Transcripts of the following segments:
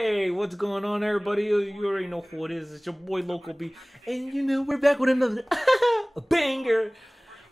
Hey, what's going on, everybody? You already know who it is. It's your boy Loco B, and you know we're back with another banger.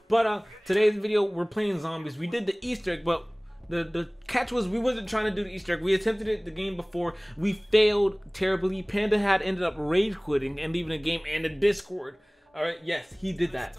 But uh, today's video, we're playing zombies. We did the Easter egg, but the the catch was we wasn't trying to do the Easter egg. We attempted it the game before. We failed terribly. Panda had ended up rage quitting and leaving the game and the Discord. All right, yes, he did that.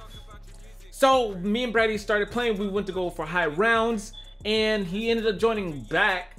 So me and Brady started playing. We went to go for high rounds, and he ended up joining back.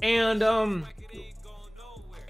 And um,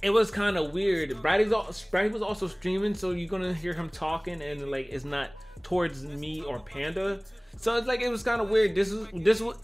it was kind of weird. Brady's all, Brady was also streaming, so you're gonna hear him talking, and like it's not towards me or Panda. So it's like it was kind of weird. This is this was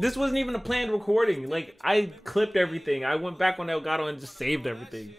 this wasn't even a planned recording. Like I clipped everything. I went back on Elgato and just saved everything.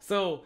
So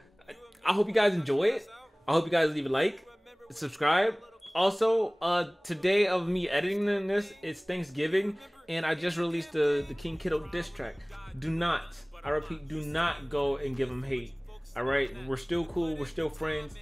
I hope you guys enjoy it. I hope you guys leave a like, subscribe. Also, uh, today of me editing this, it's Thanksgiving, and I just released the the King Kiddo diss track. Do not, I repeat, do not go and give him hate. All right, we're still cool. We're still friends.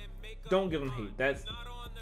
Don't give him hate. That's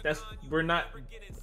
that's we're not.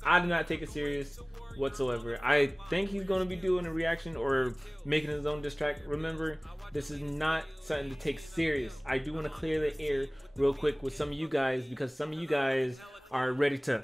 I do not take it serious whatsoever. I think he's going to be doing a reaction or making his own diss track. Remember, this is not something to take serious. I do want to clear the air real quick with some of you guys because some of you guys are ready to,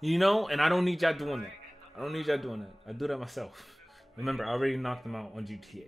you know, and I don't need y'all doing that. I don't need y'all doing that. I do that myself. Remember, I already knocked them out on GTA.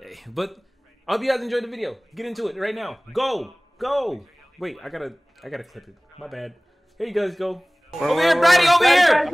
Hey, but I hope you guys enjoyed the video. Get into it right now. Go, go. Wait, I gotta, I gotta clip it. My bad. Here you guys go. Over here, Brady, over here!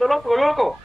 Loco, loco.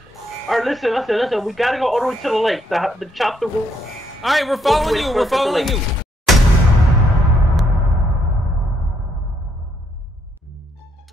Alright, listen, listen, listen. We gotta go all the way to the lake. The, the chopper will. Alright, we're following you, we're following you.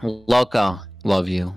Loco, love you.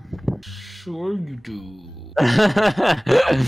Sure you do. I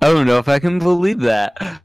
don't know if I can believe that. I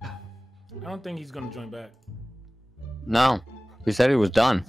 don't think he's gonna join back. No, he said he was done.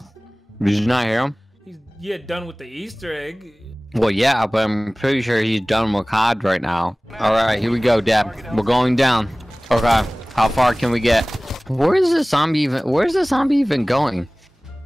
Did you not hear him? He's yeah done with the Easter egg. Well, yeah, but I'm pretty sure he's done with COD right now. All right, here we go, Deb. We're going down. Okay, how far can we get? Where is this zombie even? Where's the zombie even going?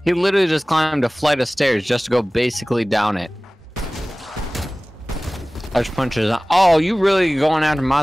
He literally just climbed a flight of stairs just to go basically down it. I just punched his. Oh, you really going after my?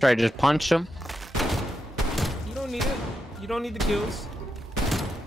Try to just punch him. You don't need it. You don't need the kills.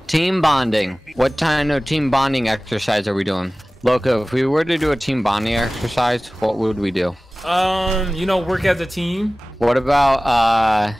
Team bonding. What kind of team bonding exercise are we doing? Loco, if we were to do a team bonding exercise, what would we do? Um, you know, work as a team. What about uh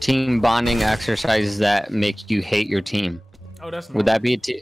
team bonding exercises that make you hate your team? Oh, that's normal. Would that be a team?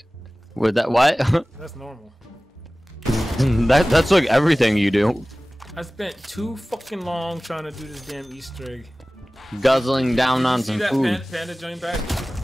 Would that what? That's normal. that that's like everything you do. I spent too fucking long trying to do this damn Easter egg. Guzzling down Did on you see some that food. Pan- Panda joined back?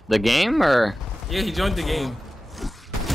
The game or? Yeah, he joined the game.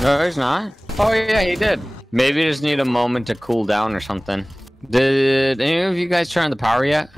No, he's not. Oh yeah, he did. Maybe you just need a moment to cool down or something. Did any of you guys turn on the power yet?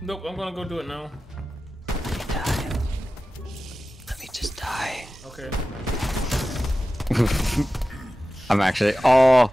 Nope, I'm gonna go do it now. Let me die. Let me just die. Okay. I'm actually. Oh.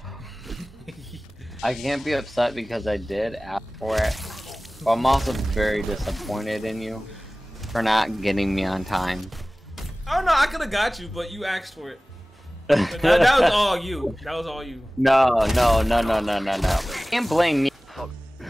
I can't be upset because I did ask for it. But I'm also very disappointed in you for not getting me on time. Oh no, I could have got you, but you asked for it. That, that was all you. That was all you. No, no, no, no, no, no, no. You can't blame me.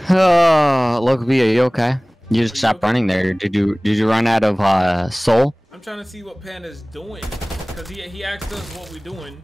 Oh, look, B, are you okay? You just stopped running there. Did you did you run out of uh soul? I'm trying to see what Panda's doing. Because he, he asked us what we're doing.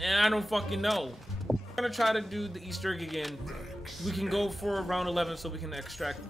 And I don't fucking know. I'm gonna try to do the Easter egg again. We can go for round 11 so we can extract.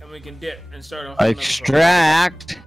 And we can dip and start off. Extract.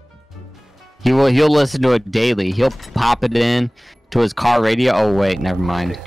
He will. He'll listen to it daily. He'll pop it in to his car radio. Oh wait, never mind.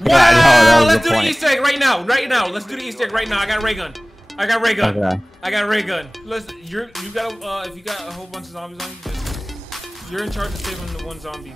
Wow! Yeah, I know, that was Let's do the. Easter egg right now. Right now. Let's do the Easter egg right now. I got a ray gun. I got ray gun. Okay. I got a ray gun. Listen, you're you got uh if you got a whole bunch of zombies on you, you're in charge of saving the one zombie.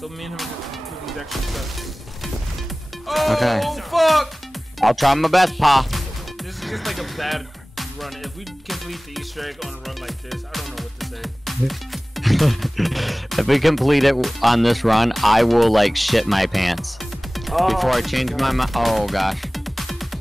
So me and him are gonna do these extra stuff. Oh Okay. fuck! I'll try my best, Pa. This is just like a bad run. If we complete the Easter egg on a run like this, I don't know what to say. if we complete it on this run, I will like shit my pants Oh, before I oh, change my mind. Oh gosh.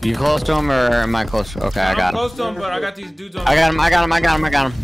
You close to him or am I close? Okay, I I'm got him. close to him, but I got these dudes on. I got him. I got him. I got him. I got him.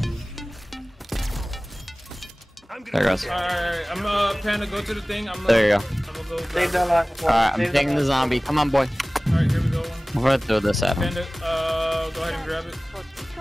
There goes. Alright, I'm uh Panda, go to the thing. I'm uh, There you go. I'm gonna go. Save grab- that last one. All right, I'm Save taking that the zombie. Come on, boy. Alright, here we go. I'm gonna throw this at him. Panda, uh, go ahead and grab it.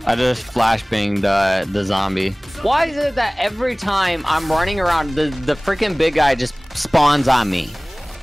I just flashbanged the the zombie. Why is it that every time I'm running around, the the freaking big guy just spawns on me?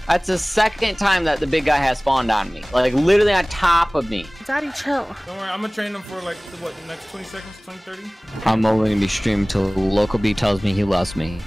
That's the second time that the big guy has spawned on me. Like literally on top of me. Daddy, chill. Don't worry, I'm gonna train them for like, the, what, the next 20 seconds, 20, 30? I'm only gonna be streamed till Loco B tells me he loves me.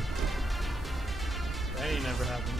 That ain't never happened.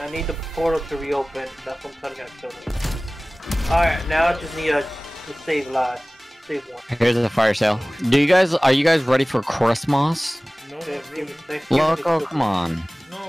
I need the portal to reopen. That's what I'm telling you to kill me. Alright, now I just need a to save lives. Save one. Here's the fire sale. Do you guys are you guys ready for Christmas? No, Thanks, not really. Loco, come on.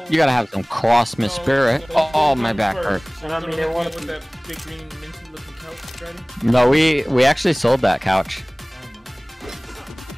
No. You gotta have some Christmas no, oh, spirit. so Oh, you my back first. hurts. So I mean, they wanna hook me be- up with that big green minty couch, ready? No, we we actually sold that couch.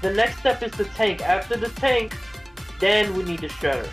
The next step is the tank. After the tank, then we need the shredder.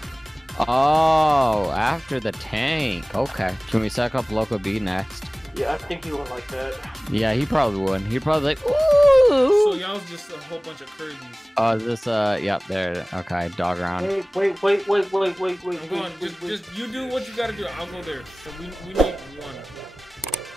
Oh, after the tank. Okay. Can we suck up Loco B next? Yeah, I think he would like that. Yeah, he probably would. He'd probably like, So y'all's just a whole bunch of curvies. Oh, is this uh? Yep, there. Okay, dog around. Wait, wait, wait, wait, wait, wait, wait. I'm going. wait, Just, wait, just you do what you gotta do. I'll go there. So we, we need one.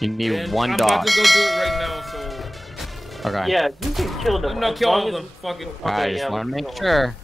You need And one I'm dog. about to go do it right now. So Okay. Yeah, you can kill them. no, as kill long all of them. Fuck it. All right, Okay, just yeah, want to make sure.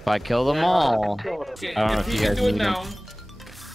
If I kill them Yeah, all. kill them. Okay, I don't know if if he you can guys do it need them. now,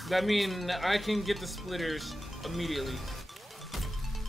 that mean I can get the splitters immediately.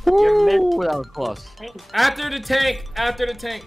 You're Ooh, that was close. After the tank. After the tank.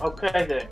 Okay then.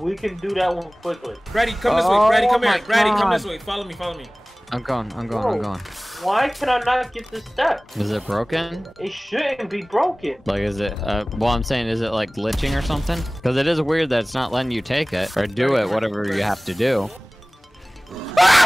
We can do that one quickly. Brady, come this Oh way. Brady, come here. my Brady, come this way. Follow me. Follow me. I'm going. I'm going. I'm Whoa. going. Why can I not get this step? Is it broken? It shouldn't be broken. Like, is it? Uh, well, I'm saying, is it like glitching or something? Because it is weird that it's not letting you take it or do it, whatever you have to do.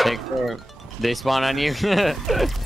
Take care. They spawn on you.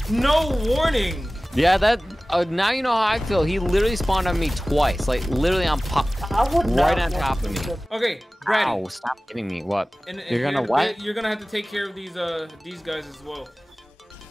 No warning. yeah, that. Uh, now you know how I feel. He literally spawned on me twice, like literally on pop. I would not Right on top of me. Okay, Brady. Ow! Stop hitting me. What? And, and You're gonna you're, what? You're gonna have to take care of these uh these guys as well.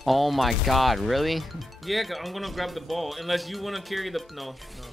Oh my God! Really? Yeah, 'cause I'm gonna grab the ball unless you wanna carry the no no.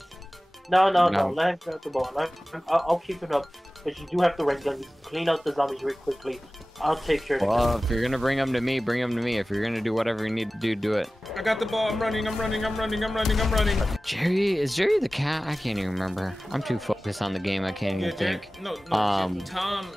No, no, No. no. Let him grab the ball. Let him, I'll, I'll keep it up. But you do have to rank them. Clean out the zombies real quickly. I'll take care of Well, if you're gonna bring them to me, bring them to me. If you're gonna do whatever you need to do, do it. I got the ball. I'm running. I'm running. I'm running. I'm running. I'm running. Jerry, is Jerry the cat? I can't even remember. I'm too focused on the game. I can't Yeah, even think. No, no. Um, Tom.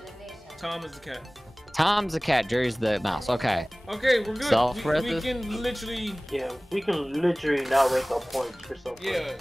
Tom is the cat. Tom's the cat. Jerry's the mouse. Okay. Okay, we're good. We, we can literally. Yeah, we can literally now rank up points for something. Yeah.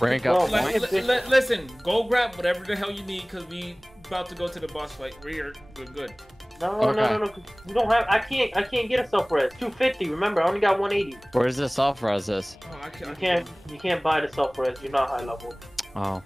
Rank Well, up like- points. Li- li- listen, go grab whatever the hell you need, cause we about to go to the boss fight. We're good. Good. No, Okay. no, no, no. 'cause We don't have. I can't. I can't get a self res. 250. Remember, I only got 180. Where's the self res this? Oh, I can't. You can't. You can't buy the self res. You're not high level. Oh,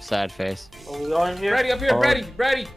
sad face. Are we all in here? Brady up here. Oh. Brady. Brady.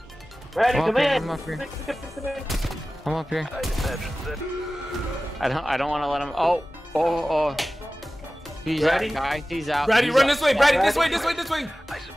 Ready? I'm Come in. I'm up here. Come in, come in. I'm up here. I don't. I don't want to let him. Oh. Oh. Oh. oh. He's Ready? out, guys. He's out. Brady, He's run out. this way. Brady, this way. This way. This way.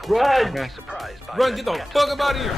Run. Okay. Run. Get the fuck up out of here.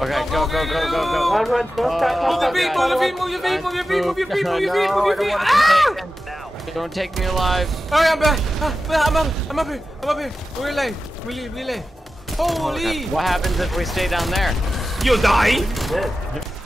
Okay. Go. Go. Go. Go. Go. Run, run. Don't stop. Move your feet. Move your feet. Move your feet. Move your feet. Move your feet. Move your feet. Move your I don't feet. wanna Ah! be. Don't take me alive. All right, I'm back. Ah, I'm up. I'm up here. I'm up here. We're late. We leave. We leave. Holy! What happens if we stay down there? You'll die.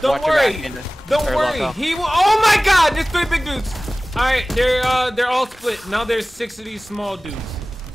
Don't Watch worry. Don't worry. He will. Oh my God! There's three big dudes. All right, they're uh they're all split. Now there's six of these small dudes.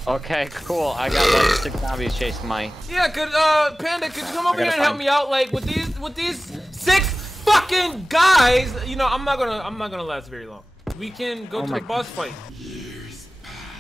Okay, cool. I got like six zombies chasing my. Yeah, could uh Panda, could you come over here and help me out? Like with these with these six fucking guys. You know, I'm not gonna I'm not gonna last very long. We can go Oh to the boss fight.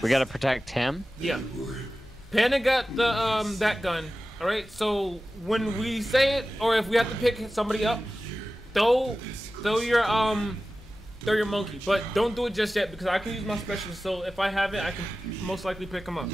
We gotta protect him. Yeah. Panda got the um that gun. All right. So when we say it, or if we have to pick somebody up, throw throw your um throw your monkey, but don't do it just yet because I can use my special. So if I have it, I can most likely pick him up.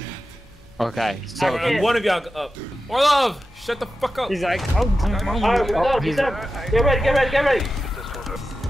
Okay, so Alright, Yeah. one of y'all go up. Orlov, shut the fuck up. he's like, oh, All right, we're Oh, done. he's- We're. Get ready. Get ready. Get ready.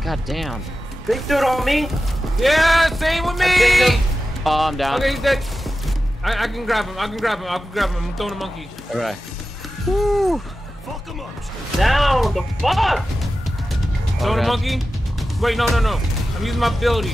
god damn. Big dude on me. Yeah, same with me. Oh, I'm down. Okay, he's dead. I, I can grab him. I can grab him. I can grab him. I'm throwing a monkey. Okay. Down. The fuck. Throw a Okay. monkey. Wait, no, no, no. I'm using my ability.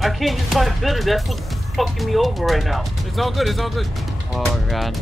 I can't use my ability. That's what's fucking me over right now. It's all good. It's all good. Oh god.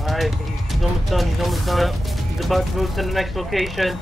All right, he's almost done. He's almost done. He's about to move to the next location.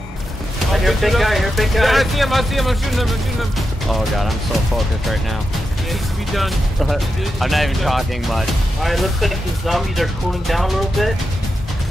I hear a big guy. I hear a big Yeah, I see him. I see him. I'm shooting him. I'm shooting him. Oh god, I'm so focused right now. It needs to be done. I'm not even talking much. Alright, looks like the zombies are cooling down a little bit.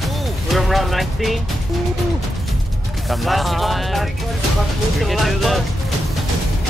Ooh. We're around 19. Come Last one, on. last one. About to move We can do this.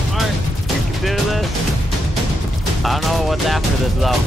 Alright. We can do this. I don't know what's after this though.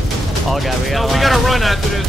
Oh god, we gotta. we gotta run after this.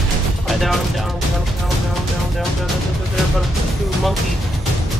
I'm down, I'm down, I'm down, I'm down, I'm down, down, down, down, down, down, down, about two monkeys.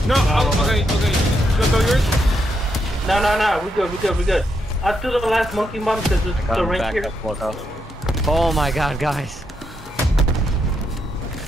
No, oh, okay, okay. You gonna go yours? No, no, no, we good, we good, we good. I threw the last monkey bomb because there's a Come syringe back here. up, Loco. Oh my god, guys.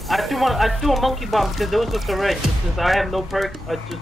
I threw one, I threw a monkey bomb because there was a syringe. Since I have no perks, I just,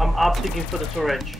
I'm opting for the syringe.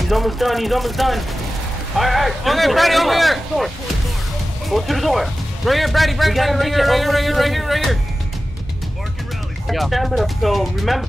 He's almost done, he's almost done. Alright, alright. Okay, Brady, over here. Go to the door. Right here, Brady, Brady, We gotta right make here, right here, right here, right here, right here. Yeah. Stamina, so remember,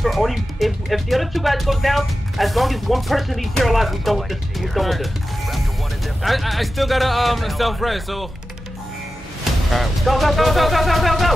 for only, if, if the other two guys go down, as long as one person is here alive, we're done with this, we're done with this. I, I, I still gotta um self res, so Alright. Go, go, go, go, go, go, go, go!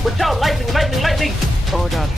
Watch out, lightning, lightning, lightning! Oh my god.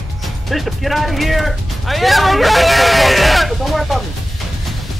Bishop, get out of here! I Get am out of right here! Don't worry about me.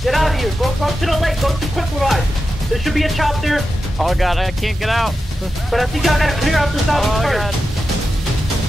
Get out of here. Go, go to the lake. Go to Quick Revive. There should be a chop there, Oh god, I can't get out. but I think y'all gotta clear out the zombies Oh first. god.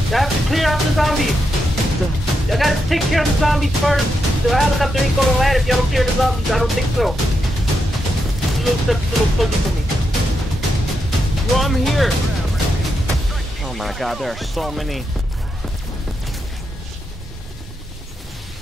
You have to clear out the zombies. Y'all gotta take care of the zombies first. The helicopter ain't gonna land if y'all don't clear the zombies. I don't think so. It's a little step, it's a little fuzzy for me. Yo, I'm here. Oh my god, there are so many.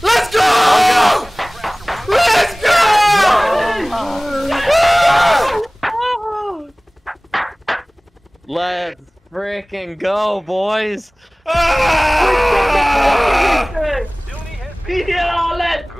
Let's go! Let's go! Let's freaking go, boys. Ah! He did all.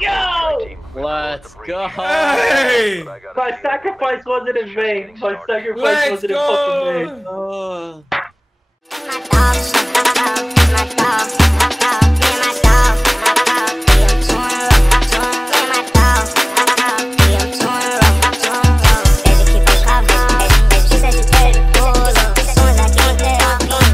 Go! Let's go! Hey! My sacrifice wasn't in vain. My sacrifice Let's wasn't go. in fucking vain. Oh.